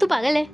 तू पागल है।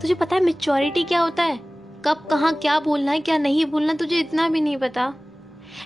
तुझे पता है मेच्योरिटी क्या होता है? कब, कहाँ, क्या बोलना है, क्या नहीं बोलना तुझे इतना भी नहीं पता।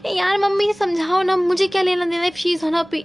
ए यार, मम्मी, समझाओ ना, मुझे क्या लेना देना शी होना पी।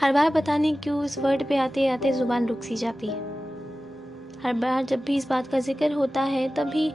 हर बार बताने क्यों इस वर्ड पे आते आते ज़ुबान रुक सी जाती है। हर बार जब भी इस बात का ज़िक्र होता है, तभी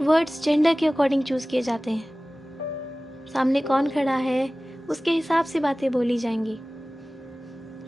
वर्ड्स जेंडर के अकॉर्डिंग चूज़ किए जाते हैं। सामने कौन खड़ा है, उसके हिसाब से बातें बोली जाएँगी।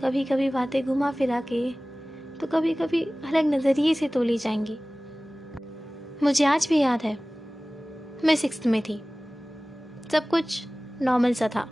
कभी कभी बातें घुमा फिरा के तो कभी कभी अलग नज़रिए से तोली जाएँगी। मुझे आज भी याद है, मैं सिक्स में थी। सब कुछ नॉर्मल सा था।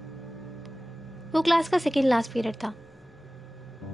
वो क्लास का सेकेंड लास्ट पीरियड था।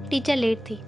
टीचर लेट थी।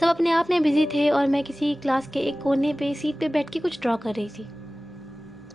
सब अपने आप में बिज़ी थे और मैं किसी क्लास के एक कोने पे सीट पे बैठ के कुछ ड्रॉ कर रही थी।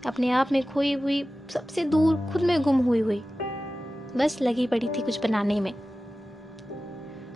अपने आप में खोई हुई, सबसे दूर खुद में गुम हुई हुई। बस लगी पड़ी थी कुछ बनाने में।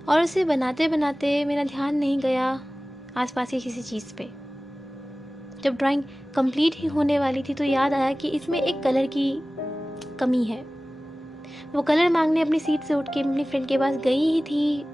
और उसे बनाते बनाते मेरा ध्यान नहीं गया आसपास की किसी चीज़ पे। जब ड्राइंग कंप्लीट ही होने वाली थी तो याद आया कि इसमें एक कलर की कमी है। वो कलर मांगने अपनी सीट से उठ के अपनी फ्रेंड के पास गई ही थी।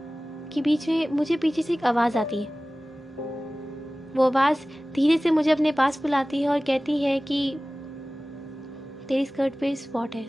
कि बीच में मुझे पीछे से एक आवाज़ आती है। वो आवाज़ धीरे से मुझे अपने पास बुलाती है और कहती है कि तेरी स्कर्ट पे स्पॉट है।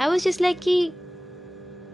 आई वॉज़ जस्ट लाइक कि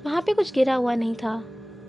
वहाँ पे कुछ गिरा हुआ नहीं था,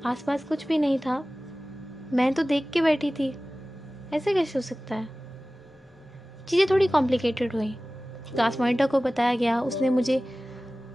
आसपास कुछ भी नहीं था। मैं तो देख के बैठी थी। ऐसे कैसे हो सकता है? चीज़ें थोड़ी कॉम्प्लिकेटेड हुई। क्लास मॉनिटर को बताया गया, उसने मुझे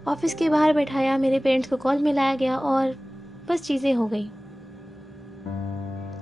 ऑफ़िस के बाहर बैठाया, मेरे पेरेंट्स को कॉल मिलाया गया और बस चीज़ें हो गई।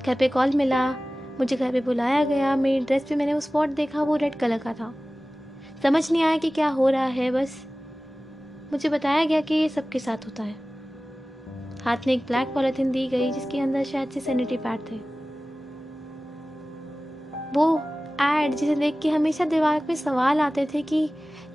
घर पे कॉल मिला, मुझे घर पे बुलाया गया, मेरी ड्रेस पे मैंने वो स्पॉट देखा, वो रेड कलर का था। समझ नहीं आया कि क्या हो रहा है, बस मुझे बताया गया कि ये सबके साथ होता है। हाथ में एक ब्लैक पॉलिथीन दी गई, जिसके अंदर शायद से सैनिटरी पैड थे। वो एड जिसे देख के हमेशा दिमाग में सवाल आते थे कि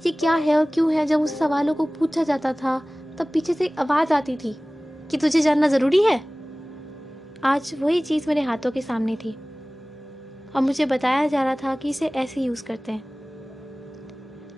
ये क्या है और क्यों है, जब उस सवालों को पूछा जाता था, तब पीछे से आवाज़ आती थी। कि तुझे जानना ज़रूरी है? आज वही चीज़ मेरे हाथों के सामने थी। और मुझे बताया जा रहा था कि इसे ऐसे यूज़ करते हैं।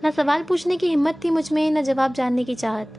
ना सवाल पूछने की हिम्मत थी मुझमें, ना जवाब जानने की चाहत।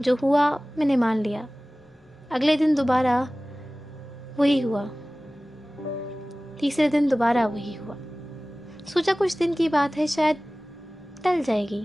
जो हुआ, मैंने मान लिया। अगले दिन दोबारा वही हुआ। तीसरे दिन दोबारा वही हुआ। सोचा कुछ दिन की बात है, शायद टल जाएगी।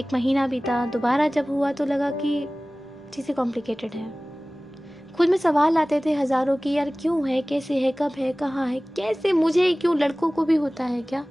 एक महीना बीता, दोबारा जब हुआ तो लगा कि चीज़ें कॉम्प्लिकेटेड हैं। खुद में सवाल आते थे हज़ारों की यार क्यों है, कैसे है, कब है, कहाँ है, कैसे, मुझे क्यों, लड़कों को भी होता है क्या?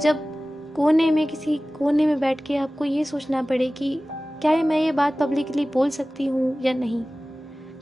जब कोने में किसी कोने में बैठ के आपको ये सोचना पड़े कि क्या है मैं ये बात पब्लिकली बोल सकती हूँ या नहीं?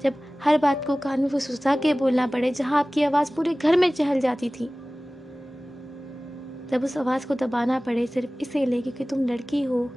जब हर बात को कान में फुसफुसा के बोलना पड़े, जहाँ आपकी आवाज़ पूरे घर में चहल जाती थी। जब उस आवाज़ को दबाना पड़े, सिर्फ़ इसीलिए क्योंकि तुम लड़की हो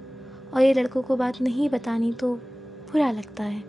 और ये लड़कों को बात नहीं बतानी तो बुरा लगता है।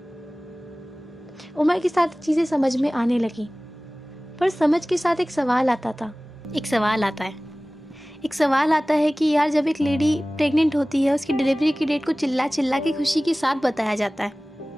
उम्र के साथ चीज़ें समझ में आने लगी, पर समझ के साथ एक सवाल आता था। एक सवाल आता है। एक सवाल आता है कि यार जब एक लेडी प्रेग्नेंट होती है, उसकी डिलीवरी की डेट को चिल्ला चिल्ला के खुशी के साथ बताया जाता है।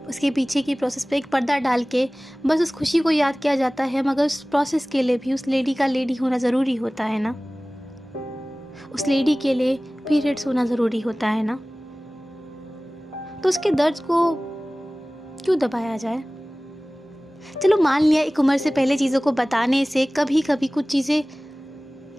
उसके पीछे की प्रोसेस पे एक पर्दा डाल के बस उस खुशी को याद किया जाता है, मगर उस प्रोसेस के लिए भी उस लेडी का लेडी होना ज़रूरी होता है ना? उस लेडी के लिए पीरियड्स होना ज़रूरी होता है ना? तो उसके दर्द को क्यों दबाया जाए? चलो मान लिया एक उम्र से पहले चीज़ों को बताने से कभी कभी कुछ चीज़ें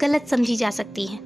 गलत समझी जा सकती हैं।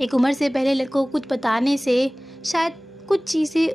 एक उम्र से पहले लड़कों को कुछ बताने से शायद कुछ चीज़ें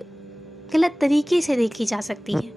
गलत तरीके से देखी जा सकती हैं।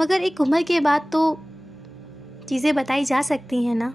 मगर एक उम्र के बाद तो चीज़ें बताई जा सकती हैं ना।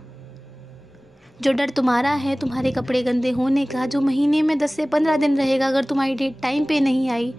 जो डर तुम्हारा है, तुम्हारे कपड़े गंदे होने का, जो महीने में दस से पंद्रह दिन रहेगा, अगर तुम्हारी डेट टाइम पे नहीं आई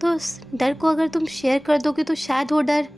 तो उस डर को अगर तुम शेयर कर दोगे तो शायद वो डर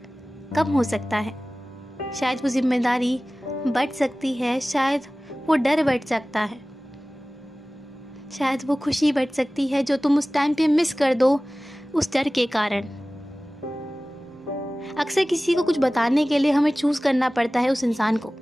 कम हो सकता है। शायद वो ज़िम्मेदारी बढ़ सकती है, शायद वो डर बढ़ सकता है। शायद वो खुशी बढ़ सकती है, जो तुम उस टाइम पे मिस कर दो, उस डर के कारण। अक्सर किसी को कुछ बताने के लिए हमें चूज़ करना पड़ता है उस इंसान को।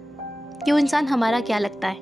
कि वो इंसान हमारा क्या लगता है?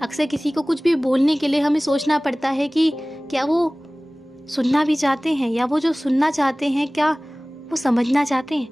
अक्सर किसी को कुछ भी बोलने के लिए हमें सोचना पड़ता है कि क्या वो सुनना भी चाहते हैं, या वो जो सुनना चाहते हैं, क्या वो समझना चाहते हैं?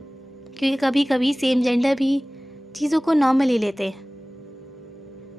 क्योंकि कभी कभी सेम जेंडर भी चीज़ों को नॉर्मली लेते हैं।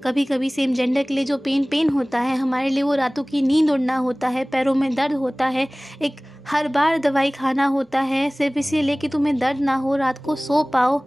कभी कभी सेम जेंडर के लिए जो पेन पेन होता है, हमारे लिए वो रातों की नींद उड़ना होता है, पैरों में दर्द होता है, एक हर बार दवाई खाना होता है, सिर्फ़ इसीलिए कि तुम्हें दर्द ना हो, रात को सो पाओ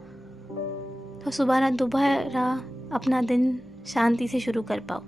तो सुबह दोबारा अपना दिन शांति से शुरू कर पाओ।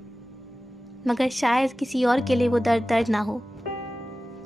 मगर शायद किसी और के लिए वो दर्द दर्द ना हो।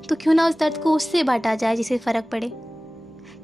तो क्यों ना उस दर्द को उससे बांटा जाए जिसे फ़र्क पड़े?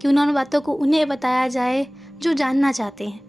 क्यों ना उन बातों को उन्हें बताया जाए जो जानना चाहते हैं?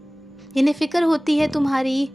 जिन्हें फ़िक्र होती है तुम्हारी,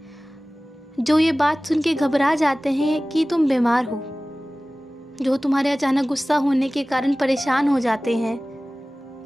जो ये बात सुन के घबरा जाते हैं कि तुम बीमार हो। जो तुम्हारे अचानक गुस्सा होने के कारण परेशान हो जाते हैं।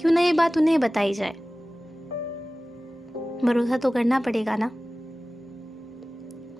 क्यों ना ये बात उन्हें बताई जाए? भरोसा तो करना पड़ेगा ना?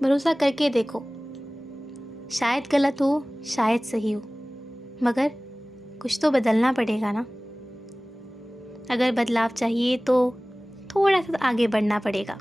भरोसा करके देखो। शायद गलत हो, शायद सही हो, मगर कुछ तो बदलना पड़ेगा ना? अगर बदलाव चाहिए तो थोड़ा सा आगे बढ़ना पड़ेगा।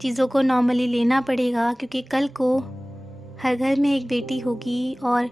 चीज़ों को नॉर्मली लेना पड़ेगा, क्योंकि कल को हर घर में एक बेटी होगी और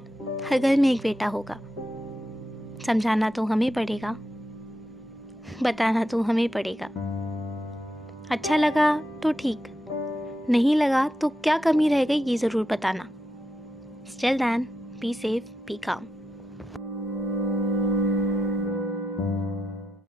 हर घर में एक बेटा होगा। समझाना तो हमें पड़ेगा, बताना तो हमें पड़ेगा। अच्छा लगा तो ठीक। नहीं लगा तो क्या कमी रह गई ये ज़रूर बताना। Still then be safe be calm